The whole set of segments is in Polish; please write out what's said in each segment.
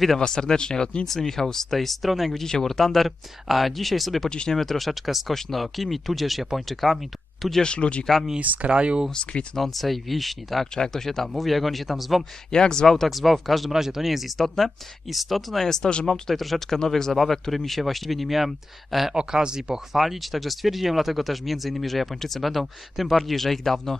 Witam Was serdecznie, lotnicy, Michał z tej strony, jak widzicie War Thunder, a dzisiaj sobie pociśniemy troszeczkę z kośnookimi, tudzież Japończykami, tudzież ludzikami z kraju z kwitnącej wiśni, tak, czy jak to się tam mówi, jak oni się tam zwą, jak zwał, tak zwał, w każdym razie to nie jest istotne. Istotne jest to, że mam tutaj troszeczkę nowych zabawek, którymi się właściwie nie miałem e, okazji pochwalić, także stwierdziłem dlatego też między innymi, że Japończycy będą, tym bardziej, że ich dawno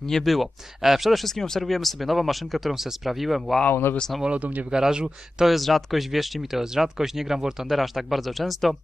nie było. E, przede wszystkim obserwujemy sobie nową maszynkę, którą sobie sprawiłem, wow, nowy samolot u mnie w garażu, to jest rzadkość, wierzcie mi, to jest rzadkość, nie gram w War Thundera aż tak bardzo często,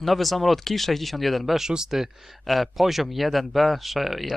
Nowy samolot Ki-61B, szósty e, poziom 1B,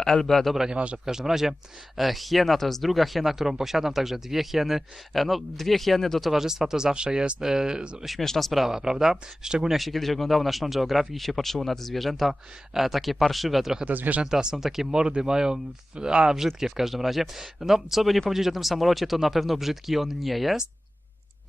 LB, dobra, nieważne w każdym razie. E, hiena to jest druga hiena, którą posiadam, także dwie hieny. E, no, dwie hieny do towarzystwa to zawsze jest e, śmieszna sprawa, prawda? Szczególnie jak się kiedyś oglądało na Geographic i się patrzyło na te zwierzęta, e, takie parszywe trochę te zwierzęta są, takie mordy mają, a brzydkie w każdym razie. No, co by nie powiedzieć o tym samolocie, to na pewno brzydki on nie jest.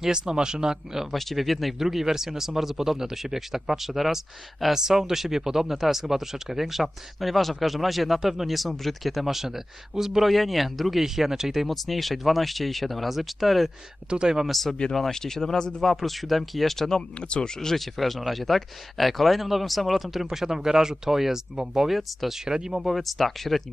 Jest to maszyna e, właściwie w jednej i w drugiej wersji, one są bardzo podobne do siebie, jak się tak patrzę teraz. E, są do siebie podobne, ta jest chyba troszeczkę większa. No nieważne, w każdym razie na pewno nie są brzydkie te maszyny. Uzbrojenie drugiej hieny, czyli tej mocniejszej, 12,7 razy 4. Tutaj mamy sobie 12,7 razy 2 plus siódemki jeszcze, no cóż, życie w każdym razie, tak? E, kolejnym nowym samolotem, którym posiadam w garażu to jest bombowiec, to jest średni bombowiec, tak, średni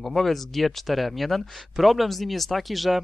bombowiec G4M1. Problem z nim jest taki, że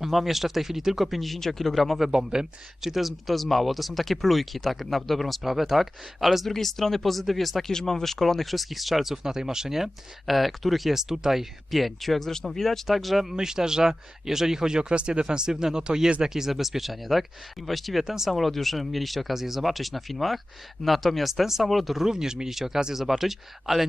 Mam jeszcze w tej chwili tylko 50-kilogramowe bomby, czyli to jest, to jest mało, to są takie plujki, tak, na dobrą sprawę, tak, ale z drugiej strony pozytyw jest taki, że mam wyszkolonych wszystkich strzelców na tej maszynie, e, których jest tutaj pięciu, jak zresztą widać, także myślę, że jeżeli chodzi o kwestie defensywne, no to jest jakieś zabezpieczenie, tak. I właściwie ten samolot już mieliście okazję zobaczyć na filmach, natomiast ten samolot również mieliście okazję zobaczyć, ale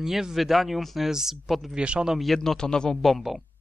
nie w wydaniu e, z podwieszoną jednotonową bombą.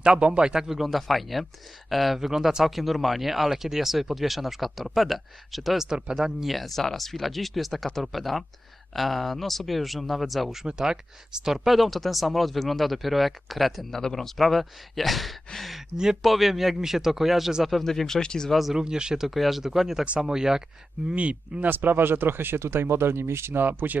Ta bomba i tak wygląda fajnie, e, wygląda całkiem normalnie, ale kiedy ja sobie podwieszę na przykład torpedę, czy to jest torpeda? Nie, zaraz, chwila, gdzieś tu jest taka torpeda, e, no sobie już nawet załóżmy, tak, z torpedą to ten samolot wygląda dopiero jak kretyn, na dobrą sprawę. Ja nie powiem, jak mi się to kojarzy, zapewne większości z Was również się to kojarzy dokładnie tak samo jak mi. Inna sprawa, że trochę się tutaj model nie mieści na płycie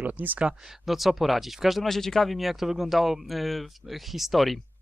lotniska, no co poradzić. W każdym razie ciekawi mnie, jak to wyglądało e, w historii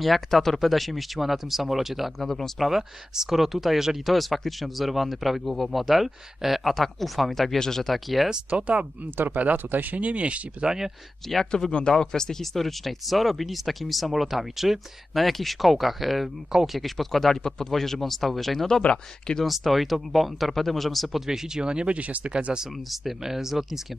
jak ta torpeda się mieściła na tym samolocie, tak na dobrą sprawę, skoro tutaj, jeżeli to jest faktycznie dozorowany prawidłowo model, e, a tak ufam i tak wierzę, że tak jest, to ta torpeda tutaj się nie mieści. Pytanie, jak to wyglądało w kwestii historycznej? Co robili z takimi samolotami? Czy na jakichś kołkach, e, kołki jakieś podkładali pod podwozie, żeby on stał wyżej? No dobra, kiedy on stoi, to torpedę możemy sobie podwiesić i ona nie będzie się stykać z, z tym, e, z lotniskiem,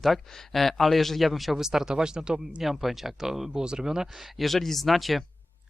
tak? Ale jeżeli ja bym chciał wystartować, no to nie mam pojęcia, jak to było zrobione. Jeżeli znacie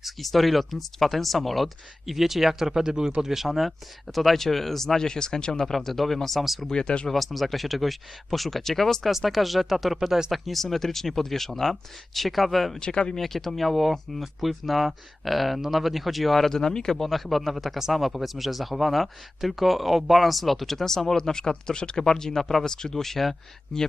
z historii lotnictwa ten samolot i wiecie, jak torpedy były podwieszane, to dajcie znać, ja się z chęcią naprawdę dowiem, a sam spróbuję też we własnym zakresie czegoś poszukać. Ciekawostka jest taka, że ta torpeda jest tak niesymetrycznie podwieszona. Ciekawe, ciekawi mnie, jakie to miało mm, wpływ na, e, no nawet nie chodzi o aerodynamikę, bo ona chyba nawet taka sama, powiedzmy, że jest zachowana, tylko o balans lotu. Czy ten samolot na przykład troszeczkę bardziej na prawe skrzydło się nie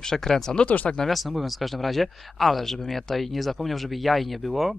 przekręca? No to już tak nawiasem mówiąc w każdym razie, ale żebym ja tutaj nie zapomniał, żeby jaj nie było,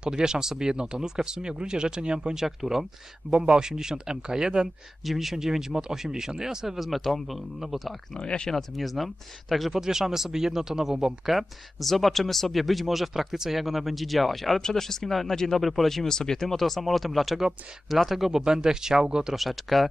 podwieszam sobie jedną tonówkę, w sumie w gruncie rzeczy nie mam pojęcia którą. Bomba 80 MK1, 99 mod 80. Ja sobie wezmę tą, no bo tak, no ja się na tym nie znam. Także podwieszamy sobie jednotonową bombkę. Zobaczymy sobie być może w praktyce jak ona będzie działać, ale przede wszystkim na, na dzień dobry polecimy sobie tym oto samolotem. Dlaczego? Dlatego, bo będę chciał go troszeczkę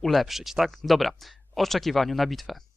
ulepszyć, tak? Dobra. Oczekiwaniu na bitwę.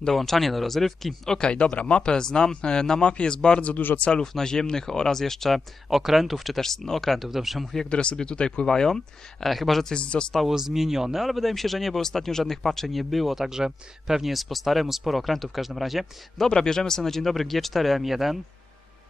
Dołączanie do rozrywki. Ok, dobra, mapę znam. E, na mapie jest bardzo dużo celów naziemnych oraz jeszcze okrętów, czy też no, okrętów, dobrze mówię, które sobie tutaj pływają. E, chyba, że coś zostało zmienione, ale wydaje mi się, że nie, bo ostatnio żadnych patchy nie było, także pewnie jest po staremu sporo okrętów w każdym razie. Dobra, bierzemy sobie na dzień dobry G4M1.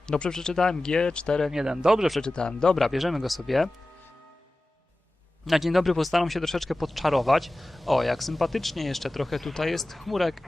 Dobrze przeczytałem? G4M1. Dobrze przeczytałem. Dobra, bierzemy go sobie. Na dzień dobry postaram się troszeczkę podczarować. O, jak sympatycznie jeszcze trochę tutaj jest chmurek.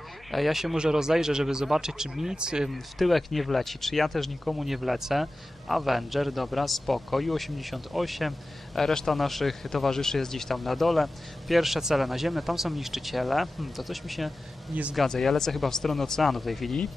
Ja się może rozejrzę, żeby zobaczyć, czy nic w tyłek nie wleci, czy ja też nikomu nie wlecę. Avenger, dobra, spoko. U-88, reszta naszych towarzyszy jest gdzieś tam na dole. Pierwsze cele naziemne, tam są niszczyciele. Hmm, to coś mi się nie zgadza. Ja lecę chyba w stronę oceanu w tej chwili.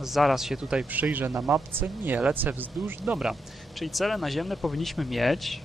Zaraz się tutaj przyjrzę na mapce. Nie, lecę wzdłuż. Dobra, czyli cele naziemne powinniśmy mieć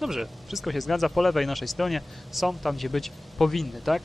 Dobrze, wszystko się zgadza. Po lewej naszej stronie są tam, gdzie być powinny, tak?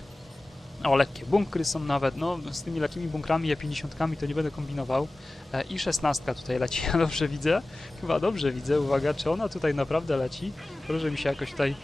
O, lekkie bunkry są nawet. No, z tymi lekkimi bunkrami ja 50 to nie będę kombinował. E, I 16 tutaj leci. Ja dobrze widzę? Chyba dobrze widzę. Uwaga, czy ona tutaj naprawdę leci? Proszę mi się jakoś tutaj e,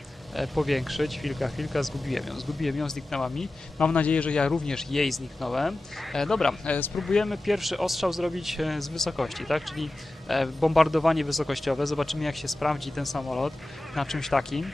powiększyć. Chwilka, chwilka, zgubiłem ją. Zgubiłem ją, zniknęła mi. Mam nadzieję, że ja również jej zniknąłem. E, dobra, e, spróbujemy pierwszy ostrzał zrobić e, z wysokości, tak? Czyli e, bombardowanie wysokościowe. Zobaczymy, jak się sprawdzi ten samolot na czymś takim.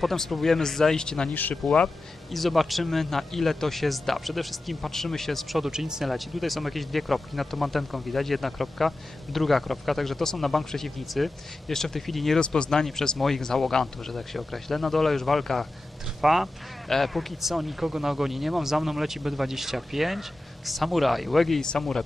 Potem spróbujemy zejść na niższy pułap i zobaczymy na ile to się zda. Przede wszystkim patrzymy się z przodu, czy nic nie leci. Tutaj są jakieś dwie kropki, nad tą antenką widać, jedna kropka, druga kropka, także to są na bank przeciwnicy. Jeszcze w tej chwili nierozpoznani przez moich załogantów, że tak się określę. Na dole już walka trwa. E, póki co nikogo na ogonie nie mam, za mną leci B-25. Samuraj, Łegi i Samuraj,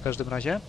w każdym razie.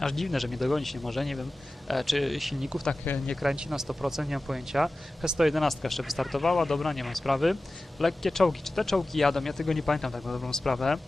Aż dziwne, że mnie dogonić nie może, nie wiem e, czy silników tak e, nie kręci na 100%, nie mam pojęcia. H111 jeszcze wystartowała, dobra, nie mam sprawy. Lekkie czołgi, czy te czołgi jadą? Ja tego nie pamiętam tak na dobrą sprawę.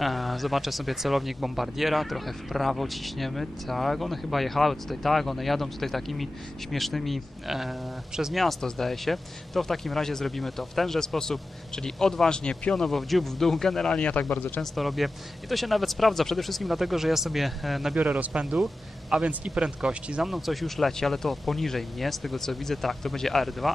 E, zobaczę sobie celownik bombardiera, trochę w prawo ciśniemy, tak, one chyba jechały tutaj, tak, one jadą tutaj takimi śmiesznymi e, przez miasto zdaje się, to w takim razie zrobimy to w tenże sposób, czyli odważnie, pionowo w dziób, w dół, generalnie ja tak bardzo często robię i to się nawet sprawdza, przede wszystkim dlatego, że ja sobie e, nabiorę rozpędu, a więc i prędkości, za mną coś już leci, ale to poniżej mnie, z tego co widzę, tak, to będzie AR2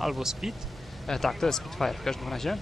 albo Speed, e, tak, to jest Spitfire w każdym razie,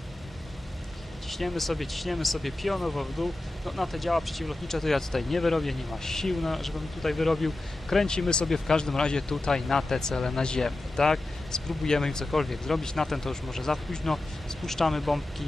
ciśniemy sobie, ciśniemy sobie pionowo w dół. No, na te działa przeciwlotnicze to ja tutaj nie wyrobię, nie ma sił, na, żebym tutaj wyrobił. Kręcimy sobie w każdym razie tutaj na te cele na ziemię, tak? Spróbujemy im cokolwiek zrobić, na ten to już może za późno. Spuszczamy bombki,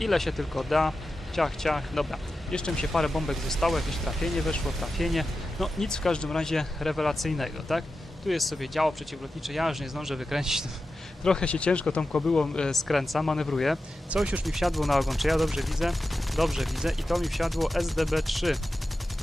ile się tylko da. Ciach, ciach, dobra. Jeszcze mi się parę bombek zostało, jakieś trafienie weszło, trafienie. No nic w każdym razie rewelacyjnego, tak? Tu jest sobie działo przeciwlotnicze, ja już nie zdążę wykręcić. Trochę się ciężko tą kobyłą e, skręca, manewruję. Coś już mi wsiadło na ogon, czy ja dobrze widzę? Dobrze widzę i to mi wsiadło SDB-3,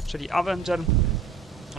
czyli Avenger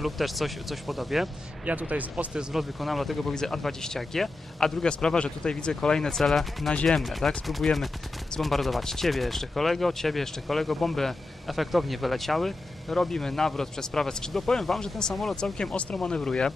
lub też coś, coś podobie. Ja tutaj ostry zwrot wykonałem, dlatego bo widzę A20G, a druga sprawa, że tutaj widzę kolejne cele naziemne, tak? Spróbujemy zbombardować Ciebie jeszcze kolego, Ciebie jeszcze kolego, bomby efektownie wyleciały, robimy nawrot przez prawe skrzydło. Powiem Wam, że ten samolot całkiem ostro manewruje,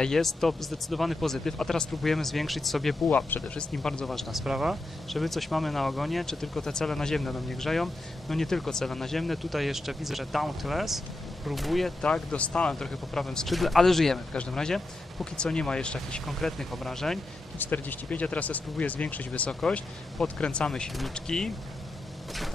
jest to zdecydowany pozytyw, a teraz spróbujemy zwiększyć sobie pułap. Przede wszystkim bardzo ważna sprawa, czy my coś mamy na ogonie, czy tylko te cele naziemne do mnie grzeją. No nie tylko cele naziemne, tutaj jeszcze widzę, że Dauntless próbuje, tak, dostałem trochę po prawym skrzydle, ale żyjemy w każdym razie. Póki co nie ma jeszcze jakichś konkretnych obrażeń. 45, a teraz ja spróbuję zwiększyć wysokość. Podkręcamy silniczki.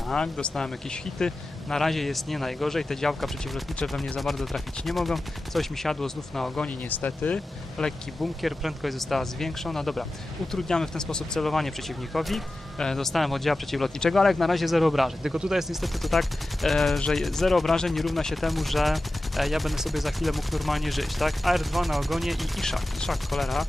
Tak, dostałem jakieś hity. Na razie jest nie najgorzej, te działka przeciwlotnicze we mnie za bardzo trafić nie mogą. Coś mi siadło znów na ogonie niestety. Lekki bunkier, prędkość została zwiększona. Dobra, utrudniamy w ten sposób celowanie przeciwnikowi. E, dostałem oddziału przeciwlotniczego, ale jak na razie zero obrażeń. Tylko tutaj jest niestety to tak, e, że zero obrażeń nie równa się temu, że e, ja będę sobie za chwilę mógł normalnie żyć, tak? AR2 na ogonie i Ishak. Ishak, cholera.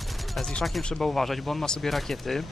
E, z Ishakiem trzeba uważać, bo on ma sobie rakiety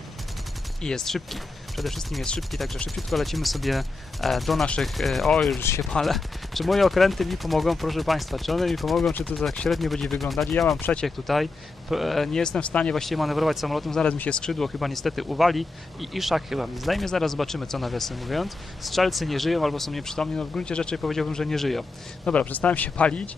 i jest szybki przede wszystkim jest szybki, także szybciutko lecimy sobie e, do naszych... E, o, już się palę. Czy moje okręty mi pomogą, proszę Państwa? Czy one mi pomogą, czy to tak średnio będzie wyglądać? Ja mam przeciek tutaj. E, nie jestem w stanie właściwie manewrować samolotem. Zaraz mi się skrzydło chyba niestety uwali i Iszak chyba mi zdejmie. Zaraz zobaczymy, co nawiasem mówiąc. Strzelcy nie żyją albo są nieprzytomni. No w gruncie rzeczy powiedziałbym, że nie żyją. Dobra, przestałem się palić,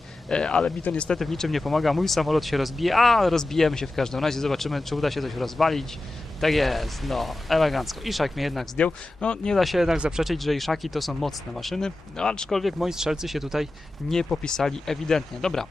ale mi to niestety w niczym nie pomaga. Mój samolot się rozbije, a rozbijemy się w każdym razie. Zobaczymy, czy uda się coś rozwalić. Tak jest, no, elegancko. Iszak mnie jednak zdjął. No, nie da się jednak zaprzeczyć, że Iszaki to są mocne maszyny, no, aczkolwiek moi strzelcy się tutaj nie popisali ewidentnie. Dobra,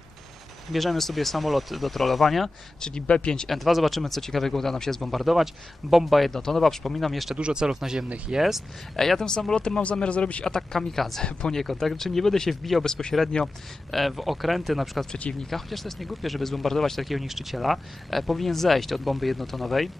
Bierzemy sobie samolot do trollowania, czyli B5N2. Zobaczymy, co ciekawego uda nam się zbombardować. Bomba jednotonowa, przypominam, jeszcze dużo celów naziemnych jest. E, ja tym samolotem mam zamiar zrobić atak kamikadze poniekąd, tak? Czyli nie będę się wbijał bezpośrednio e, w okręty na przykład przeciwnika, chociaż to jest niegłupie, żeby zbombardować takiego niszczyciela. E, powinien zejść od bomby jednotonowej.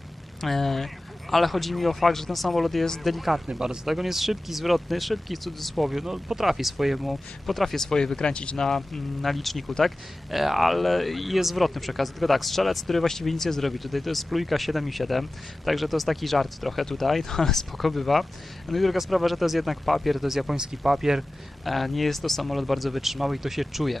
E, ale chodzi mi o fakt, że ten samolot jest delikatny bardzo, tak? On jest szybki, zwrotny, szybki w cudzysłowie, no potrafi swojemu, potrafię swoje wykręcić na, na liczniku, tak? E, ale jest zwrotny przekaz, tylko tak, strzelec, który właściwie nic nie zrobi, tutaj to jest plujka 7,7, także to jest taki żart trochę tutaj, no ale spoko bywa. No i druga sprawa, że to jest jednak papier, to jest japoński papier, e, nie jest to samolot bardzo wytrzymały i to się czuje.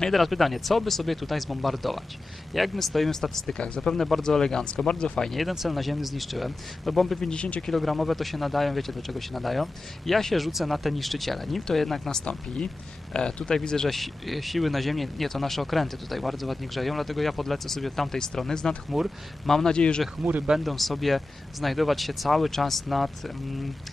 No i teraz pytanie, co by sobie tutaj zbombardować? Jak my stoimy w statystykach? Zapewne bardzo elegancko, bardzo fajnie. Jeden cel naziemny zniszczyłem. No bomby 50-kilogramowe to się nadają, wiecie do czego się nadają. Ja się rzucę na te niszczyciele. Nim to jednak nastąpi, e, tutaj widzę, że si siły na nie to nasze okręty tutaj bardzo ładnie grzeją, dlatego ja podlecę sobie tamtej strony, z nad chmur. Mam nadzieję, że chmury będą sobie znajdować się cały czas nad... Mm,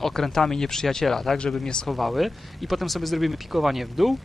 okrętami nieprzyjaciela, tak, żeby mnie schowały i potem sobie zrobimy pikowanie w dół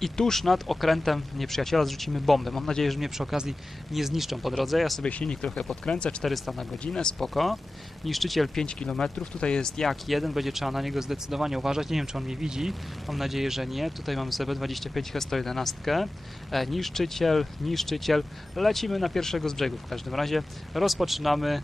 I tuż nad okrętem nieprzyjaciela zrzucimy bombę. Mam nadzieję, że mnie przy okazji nie zniszczą po drodze. Ja sobie silnik trochę podkręcę, 400 na godzinę, spoko. Niszczyciel 5 km, tutaj jest jak jeden, będzie trzeba na niego zdecydowanie uważać. Nie wiem, czy on mnie widzi, mam nadzieję, że nie. Tutaj mamy sobie 25 H111. E, niszczyciel, niszczyciel. Lecimy na pierwszego z brzegu w każdym razie. Rozpoczynamy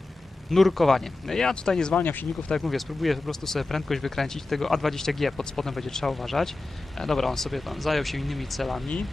nurkowanie. Ja tutaj nie zwalniam silników, tak jak mówię, spróbuję po prostu sobie prędkość wykręcić tego A20G, pod spodem będzie trzeba uważać. E, dobra, on sobie tam zajął się innymi celami.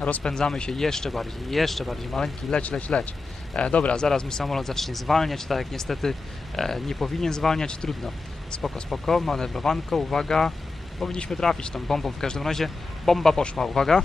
Rozpędzamy się jeszcze bardziej, jeszcze bardziej, maleńki, leć, leć, leć. E, dobra, zaraz mój samolot zacznie zwalniać, tak jak niestety e, nie powinien zwalniać, trudno. Spoko, spoko, manewrowanko, uwaga. Powinniśmy trafić tą bombą w każdym razie. Bomba poszła, uwaga.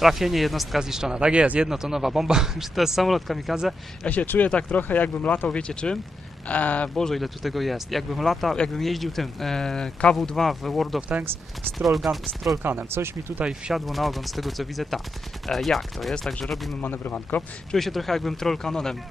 Trafienie, jednostka zniszczona. Tak jest, jednotonowa bomba. To jest samolot kamikadze? Ja się czuję tak trochę, jakbym latał, wiecie czym? E, Boże, ile tu tego jest. Jakbym latał, jakbym jeździł tym e, KW-2 w World of Tanks z, Trollgun, z Trollcanem. Coś mi tutaj wsiadło na ogon z tego, co widzę. Ta. E, jak to jest? Także robimy manewrowanko. Czuję się trochę, jakbym Trollcanonem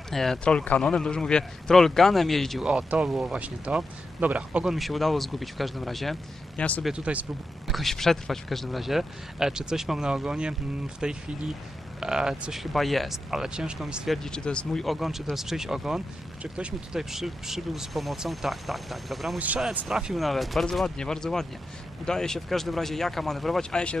e, troll kanonem, dobrze mówię, troll gunem jeździł. O, to było właśnie to. Dobra, ogon mi się udało zgubić w każdym razie. Ja sobie tutaj spróbuję jakoś przetrwać w każdym razie. E, czy coś mam na ogonie? Mm, w tej chwili e, coś chyba jest, ale ciężko mi stwierdzić, czy to jest mój ogon, czy to jest czyjś ogon. Czy ktoś mi tutaj przy, przybył z pomocą? Tak, tak, tak. Dobra, mój strzelec trafił nawet. Bardzo ładnie, bardzo ładnie. Udaje się w każdym razie jaka manewrować, a ja się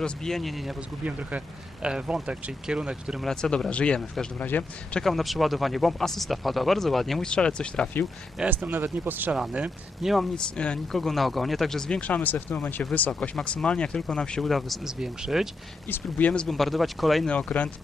rozbiję. Nie, nie, nie, bo zgubiłem trochę e, wątek, czyli kierunek, w którym lecę. Dobra, żyjemy w każdym razie. Czekam na przeładowanie bomb. Asysta wpadła bardzo ładnie. Mój strzelec coś trafił. Ja jestem nawet niepostrzelany. Nie mam nic, e, nikogo na ogonie, także zwiększamy sobie w tym momencie wysokość. Maksymalnie jak tylko nam się uda zwiększyć i spróbujemy zbombardować kolejny okręt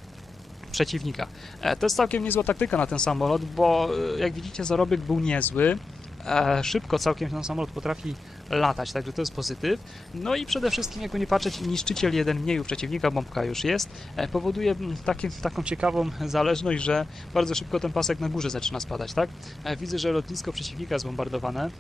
przeciwnika. E, to jest całkiem niezła taktyka na ten samolot, bo jak widzicie zarobek był niezły. E, szybko całkiem ten samolot potrafi latać, także to jest pozytyw. No i przede wszystkim, jakby nie patrzeć, niszczyciel jeden mniej u przeciwnika, bombka już jest, e, powoduje mm, takie, taką ciekawą zależność, że bardzo szybko ten pasek na górze zaczyna spadać, tak? E, widzę, że lotnisko przeciwnika zbombardowane.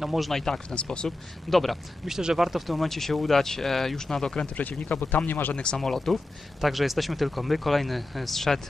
No można i tak w ten sposób. Dobra, myślę, że warto w tym momencie się udać już na dokręty przeciwnika, bo tam nie ma żadnych samolotów, także jesteśmy tylko my. Kolejny zszedł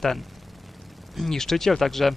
ten niszczyciel, także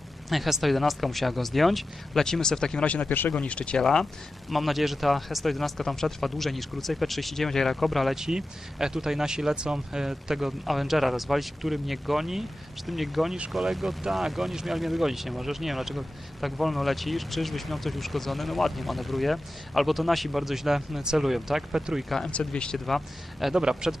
H111 musiała go zdjąć. Lecimy sobie w takim razie na pierwszego niszczyciela. Mam nadzieję, że ta H111 tam przetrwa dłużej niż krócej. P39 Aira Cobra leci. E, tutaj nasi lecą e, tego Avengera rozwalić, który mnie goni. Czy ty mnie gonisz, kolego? Tak, gonisz mnie, ale mnie dogonić nie możesz. Nie wiem, dlaczego tak wolno lecisz. Czyżbyś miał coś uszkodzone? No ładnie manewruje. Albo to nasi bardzo źle celują, tak? P3, MC202. E, dobra, przed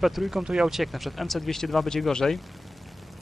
P3 to ja ucieknę. Przed MC202 będzie gorzej.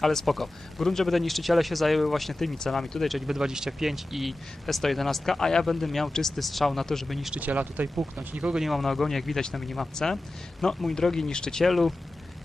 Ale spoko. W gruncie będę niszczyciele się zajęły właśnie tymi celami tutaj, czyli B25 i S111, a ja będę miał czysty strzał na to, żeby niszczyciela tutaj puknąć. Nikogo nie mam na ogonie, jak widać na minimapce. No, mój drogi niszczycielu,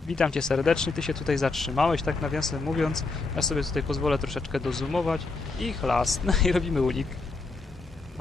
witam Cię serdecznie, Ty się tutaj zatrzymałeś, tak nawiasem mówiąc. Ja sobie tutaj pozwolę troszeczkę dozoomować i chlas, no i robimy unik.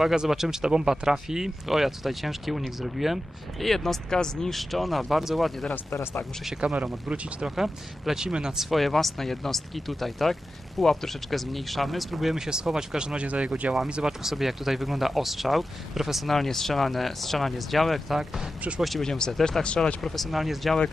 Uwaga, zobaczymy, czy ta bomba trafi. O, ja tutaj ciężki unik zrobiłem. I jednostka zniszczona, bardzo ładnie. Teraz, teraz tak, muszę się kamerą odwrócić trochę. Lecimy nad swoje własne jednostki tutaj, tak? Pułap troszeczkę zmniejszamy. Spróbujemy się schować w każdym razie za jego działami. Zobaczmy sobie, jak tutaj wygląda ostrzał. Profesjonalnie strzelane, strzelanie z działek, tak? W przyszłości będziemy sobie też tak strzelać profesjonalnie z działek.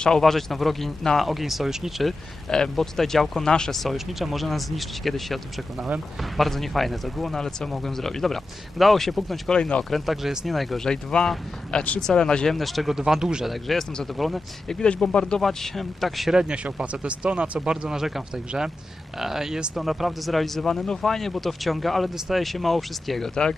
Trzeba uważać na, wrogi, na ogień sojuszniczy, e, bo tutaj działko nasze sojusznicze może nas zniszczyć, kiedyś się o tym przekonałem. Bardzo niefajne to było, no ale co mogłem zrobić? Dobra, udało się puknąć kolejny okręt, także jest nie najgorzej. Dwa, e, trzy cele naziemne, z czego dwa duże, także jestem zadowolony. Jak widać, bombardować tak średnio się opłaca. To jest to, na co bardzo narzekam w tej grze. E, Jest to naprawdę zrealizowane, no fajnie, bo to wciąga, ale dostaje się mało wszystkiego, tak?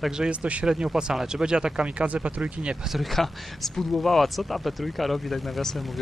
Także jest to średnio opłacalne. Czy będzie atak kamikadze? P3 nie, P3 spudłowała. Co ta P3 robi, tak nawiasem mówiąc?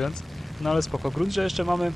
No ale spoko. Grunt, że jeszcze mamy...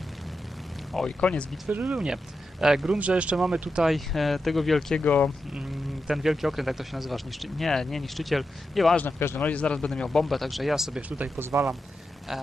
Oj, koniec bitwy, że był nie. E, grunt, że jeszcze mamy tutaj e, tego wielkiego, mm, ten wielki okręt, jak to się nazywa? Niszczy... Nie, nie niszczyciel. Nieważne, w każdym razie zaraz będę miał bombę, także ja sobie tutaj pozwalam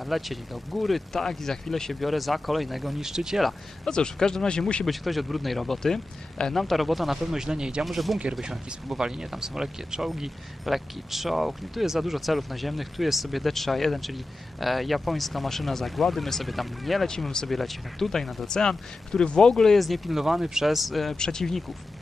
lecieć do góry, tak, i za chwilę się biorę za kolejnego niszczyciela. No cóż, w każdym razie musi być ktoś od brudnej roboty. E, nam ta robota na pewno źle nie idzie, może bunkier byśmy jakiś spróbowali, nie, tam są lekkie czołgi, lekki czołg, no, tu jest za dużo celów naziemnych, tu jest sobie D3A1, czyli e, japońska maszyna zagłady, my sobie tam nie lecimy, my sobie lecimy tutaj nad ocean, który w ogóle jest niepilnowany przez e, przeciwników.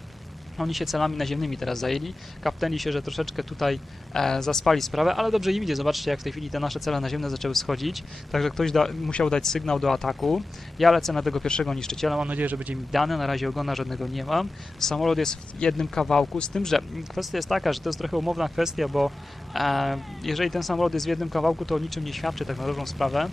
Oni się celami naziemnymi teraz zajęli. Kapteni się, że troszeczkę tutaj e, zaspali sprawę, ale dobrze im idzie. Zobaczcie, jak w tej chwili te nasze cele naziemne zaczęły schodzić. Także ktoś da, musiał dać sygnał do ataku. Ja lecę na tego pierwszego niszczyciela. Mam nadzieję, że będzie mi dane. Na razie ogona żadnego nie mam. Samolot jest w jednym kawałku, z tym, że kwestia jest taka, że to jest trochę umowna kwestia, bo e, jeżeli ten samolot jest w jednym kawałku, to o niczym nie świadczy tak na dobrą sprawę.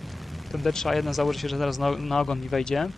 Ten D3A1 założy się, że zaraz na, na ogon mi wejdzie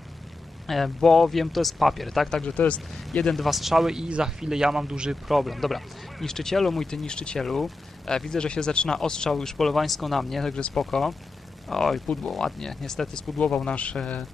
e, bo wiem, to jest papier, tak? Także to jest jeden, dwa strzały i za chwilę ja mam duży problem. Dobra, niszczycielu, mój ty niszczycielu, e, widzę, że się zaczyna ostrzał już polowańsko na mnie, także spoko. Oj, pudło, ładnie. Niestety spudłował nasz e,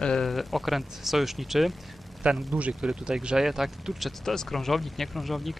e, okręt sojuszniczy, ten duży, który tutaj grzeje, tak? Tu, czy to jest krążownik, nie krążownik?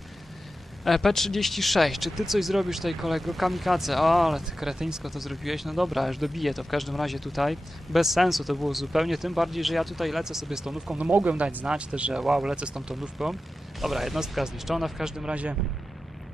E, P36, czy ty coś zrobisz tutaj kolego? Kamikadze, o, ale ty kretyńsko to zrobiłeś, no dobra, już dobiję to w każdym razie tutaj. Bez sensu to było zupełnie, tym bardziej, że ja tutaj lecę sobie z tonówką, no mogłem dać znać też, że wow, lecę z tą tonówką. Dobra, jednostka zniszczona w każdym razie.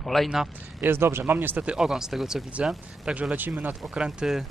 Kolejna. Jest dobrze, mam niestety ogon z tego co widzę, także lecimy nad okręty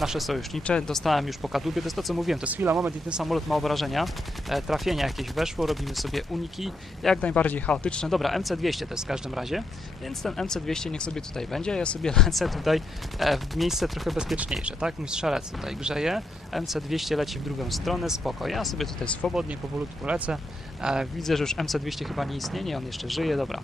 nasze sojusznicze. Dostałem już po kadłubie, to jest to co mówiłem, to jest chwila, moment i ten samolot ma obrażenia. E, trafienia jakieś weszło, robimy sobie uniki, jak najbardziej chaotyczne. Dobra, MC200 to jest w każdym razie, więc ten MC200 niech sobie tutaj będzie, ja sobie lecę tutaj e, w miejsce trochę bezpieczniejsze, tak? Mój strzelec tutaj grzeje, MC200 leci w drugą stronę, spoko, ja sobie tutaj swobodnie, powolutku lecę. E, widzę, że już MC200 chyba nie istnieje, on jeszcze żyje, dobra,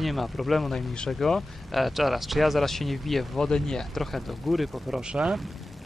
nie ma problemu najmniejszego. E, teraz, czy ja zaraz się nie wbiję w wodę? Nie, trochę do góry poproszę.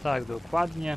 Tak, dokładnie.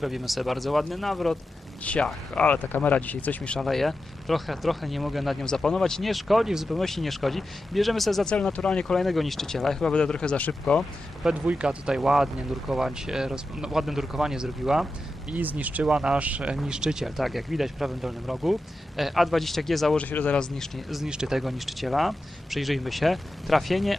Robimy sobie bardzo ładny nawrot. Ciach, ale ta kamera dzisiaj coś mi szaleje. Trochę, trochę nie mogę nad nią zapanować. Nie szkodzi, w zupełności nie szkodzi. Bierzemy sobie za cel naturalnie kolejnego niszczyciela. Ja chyba będę trochę za szybko. P2 tutaj ładnie nurkować, e, roz, no, ładne nurkowanie zrobiła i zniszczyła nasz e, niszczyciel. Tak, jak widać w prawym dolnym rogu. E, A20G założy się, że zaraz zniszczy, zniszczy tego niszczyciela. Przyjrzyjmy się. Trafienie,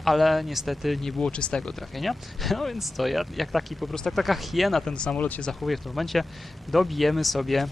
ale niestety nie było czystego trafienia. No więc to ja, jak taki po prostu, jak taka hiena ten samolot się zachowuje w tym momencie. Dobijemy sobie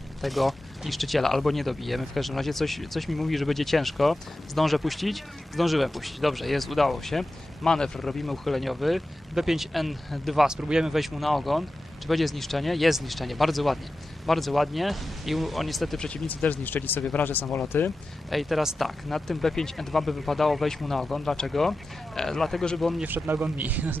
tego niszczyciela, albo nie dobijemy. W każdym razie coś, coś mi mówi, że będzie ciężko. Zdążę puścić? Zdążyłem puścić. Dobrze, jest, udało się. Manewr robimy uchyleniowy. B5N2, spróbujemy wejść mu na ogon. Czy będzie zniszczenie? Jest zniszczenie, bardzo ładnie. Bardzo ładnie i o, niestety przeciwnicy też zniszczyli sobie wraże samoloty. I teraz tak, nad tym B5N2 by wypadało wejść mu na ogon. Dlaczego? E, dlatego, żeby on nie wszedł na ogon mi. To jest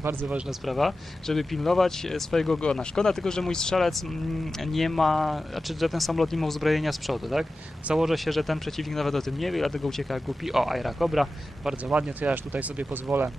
bardzo ważna sprawa, żeby pilnować e, swojego ogona. Szkoda tylko, że mój strzelec mm, nie ma, znaczy, że ten samolot nie ma uzbrojenia z przodu, tak? Założę się, że ten przeciwnik nawet o tym nie wie, dlatego ucieka jak głupi. O, Aira Cobra, bardzo ładnie, to ja już tutaj sobie pozwolę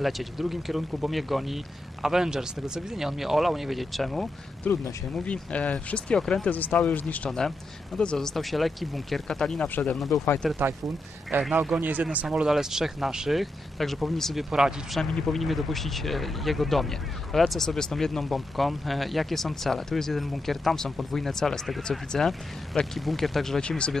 lecieć w drugim kierunku, bo mnie goni Avengers. Z tego co widzę, nie, on mnie olał, nie wiedzieć czemu. Trudno się mówi. E, wszystkie okręty zostały już zniszczone. No to co, został się lekki bunkier. Katalina przede mną, był Fighter Typhoon. E, na ogonie jest jeden samolot, ale z trzech naszych, także powinni sobie poradzić. Przynajmniej nie powinni mnie dopuścić e, jego do mnie. Lecę sobie z tą jedną bombką. E, jakie są cele? Tu jest jeden bunkier, tam są podwójne cele, z tego co widzę. Lekki bunkier, także lecimy sobie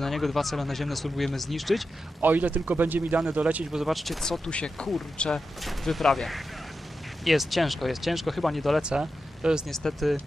na niego. Dwa cele naziemne spróbujemy zniszczyć. O ile tylko będzie mi dane dolecieć, bo zobaczcie, co tu się kurcze wyprawia. Jest ciężko, jest ciężko, chyba nie dolecę. To jest niestety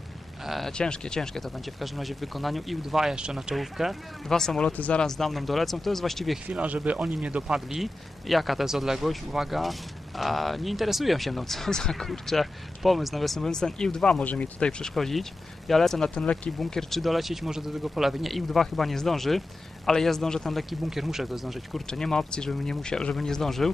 e, ciężkie, ciężkie to będzie w każdym razie w wykonaniu. IU-2 jeszcze na czołówkę. Dwa samoloty zaraz za mną dolecą. To jest właściwie chwila, żeby oni mnie dopadli. Jaka to jest odległość? Uwaga. E, nie interesują się mną, co za kurczę pomysł. Nawiasem mówiąc, ten IU-2 może mi tutaj przeszkodzić. Ja lecę na ten lekki bunkier, czy dolecieć może do tego po lewej. Nie, IU-2 chyba nie zdąży, ale ja zdążę ten lekki bunkier, muszę go zdążyć. Kurczę, nie ma opcji, żebym nie musiał, żebym nie zdążył.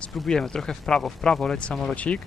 Spróbujemy trochę w prawo, w prawo leć samolocik.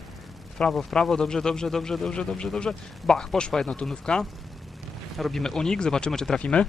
Prawo, w prawo, dobrze, dobrze, dobrze, dobrze, dobrze, dobrze. Bach, poszła jedna tunówka. Robimy unik, zobaczymy czy trafimy.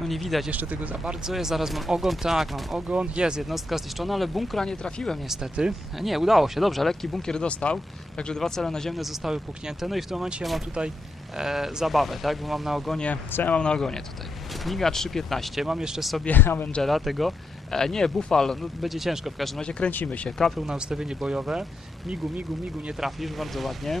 No nie widać jeszcze tego za bardzo. Ja zaraz mam ogon, tak, mam ogon. Jest jednostka zniszczona, ale bunkra nie trafiłem niestety. Nie, udało się, dobrze, lekki bunkier dostał. Także dwa cele naziemne zostały puknięte. No i w tym momencie ja mam tutaj e, zabawę, tak, bo mam na ogonie, co ja mam na ogonie tutaj? Miga 3.15, mam jeszcze sobie Avengera tego. E, nie, Buffalo, no, będzie ciężko w każdym razie, kręcimy się. Kapeł na ustawienie bojowe. Migu, migu, migu, nie trafisz, bardzo ładnie.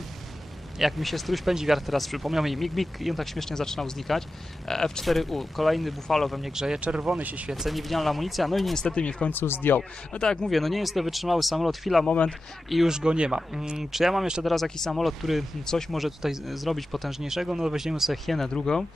Jak mi się struś pędzi wiatr teraz przypomniał mi mig, mig i on tak śmiesznie zaczynał znikać. E, F4U, kolejny Buffalo we mnie grzeje, czerwony się świecę, niewidzialna amunicja, no i niestety mnie w końcu zdjął. No tak jak mówię, no nie jest to wytrzymały samolot, chwila, moment i już go nie ma. Mm, czy ja mam jeszcze teraz jakiś samolot, który coś może tutaj zrobić potężniejszego? No weźmiemy sobie hienę drugą.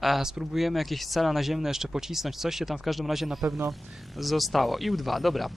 E, spróbujemy jakieś cele naziemne jeszcze pocisnąć, coś się tam w każdym razie na pewno zostało. IU-2, dobra.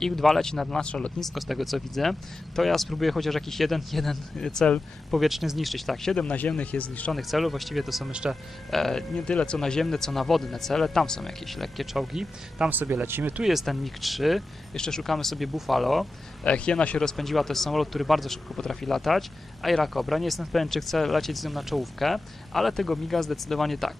IL-2 leci nad nasze lotnisko, z tego co widzę, to ja spróbuję chociaż jakiś jeden, jeden cel powietrzny zniszczyć. Tak, 7 naziemnych jest zniszczonych celów, właściwie to są jeszcze e, nie tyle co naziemne, co nawodne cele. Tam są jakieś lekkie czołgi, tam sobie lecimy. Tu jest ten MiG-3, jeszcze szukamy sobie Buffalo. E, Hiena się rozpędziła, to jest samolot, który bardzo szybko potrafi latać. Aira Cobra, nie jestem pewien, czy chcę lecieć z nią na czołówkę, ale tego MiGa zdecydowanie tak.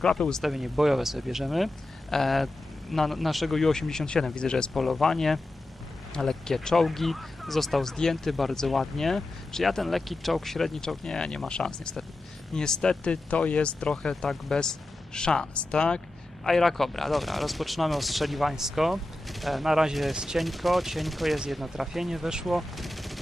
Klapy ustawienie bojowe sobie bierzemy. E, na naszego U-87 widzę, że jest polowanie, lekkie czołgi, został zdjęty bardzo ładnie. Czy ja ten lekki czołg, średni czołg? Nie, nie ma szans niestety. Niestety to jest trochę tak bez szans, tak? Aira Cobra, dobra, rozpoczynamy ostrzeliwańsko. E, na razie jest cienko, cienko jest jedno trafienie, weszło.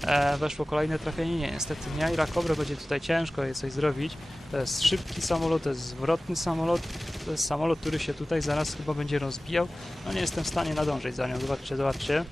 E, weszło kolejne trafienie, nie, niestety nie. Aira Cobra będzie tutaj ciężko je coś zrobić. To jest szybki samolot, to jest zwrotny samolot, to jest samolot, który się tutaj zaraz chyba będzie rozbijał. No nie jestem w stanie nadążyć za nią, zobaczcie, zobaczcie.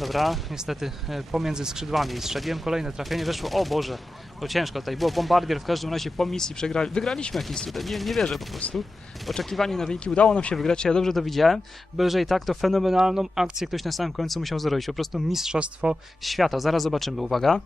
Dobra, niestety e, pomiędzy skrzydłami strzeliłem. Kolejne trafienie, weszło, o Boże, to ciężko. Tutaj było, bombardier w każdym razie po misji przegrali, wygraliśmy jakiś cudem, nie, nie wierzę po prostu. Oczekiwani na wyniki, udało nam się wygrać, ja dobrze to widziałem, bo jeżeli tak, to fenomenalną akcję ktoś na samym końcu musiał zrobić, po prostu mistrzostwo świata, zaraz zobaczymy, uwaga.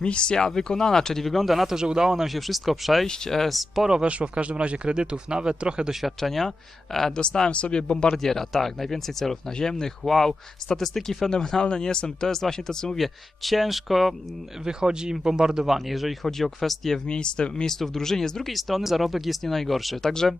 Misja wykonana, czyli wygląda na to, że udało nam się wszystko przejść. E, Sporo weszło w każdym razie kredytów, nawet trochę doświadczenia. E, Dostałem sobie bombardiera, tak, najwięcej celów naziemnych, wow. Statystyki fenomenalne nie są, to jest właśnie to, co mówię. Ciężko mm, wychodzi im bombardowanie, jeżeli chodzi o kwestie w miejsce, miejscu w drużynie. Z drugiej strony zarobek jest nie najgorszy, także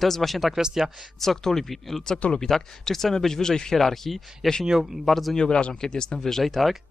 to jest właśnie ta kwestia, co kto lubi, co kto lubi, tak? Czy chcemy być wyżej w hierarchii? Ja się nie, bardzo nie obrażam, kiedy jestem wyżej, tak?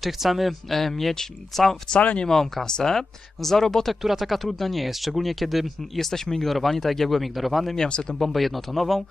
Czy chcemy e, mieć ca wcale nie małą kasę za robotę, która taka trudna nie jest, szczególnie kiedy jesteśmy ignorowani, tak jak ja byłem ignorowany, miałem sobie tę bombę jednotonową,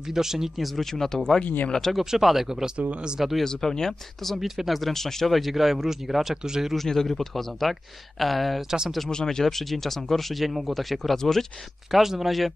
widocznie nikt nie zwrócił na to uwagi, nie wiem dlaczego, przypadek po prostu, zgaduję zupełnie. To są bitwy jednak zręcznościowe, gdzie grają różni gracze, którzy różnie do gry podchodzą, tak? E, czasem też można mieć lepszy dzień, czasem gorszy dzień, mogło tak się akurat złożyć. W każdym razie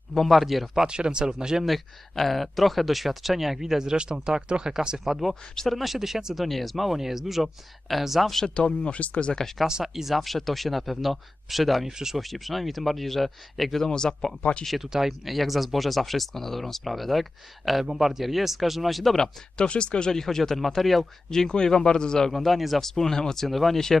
Bombardier wpadł, 7 celów naziemnych, e, trochę doświadczenia, jak widać zresztą, tak, trochę kasy wpadło. 14 tysięcy to nie jest mało, nie jest dużo. E, zawsze to mimo wszystko jest jakaś kasa i zawsze to się na pewno przyda mi w przyszłości. Przynajmniej tym bardziej, że jak wiadomo, zapłaci się tutaj jak za zboże za wszystko na dobrą sprawę, tak? E, bombardier jest w każdym razie. Dobra, to wszystko, jeżeli chodzi o ten materiał. Dziękuję Wam bardzo za oglądanie, za wspólne emocjonowanie się.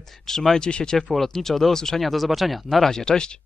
Trzymajcie się ciepło lotniczo. Do usłyszenia, do zobaczenia. Na razie, cześć!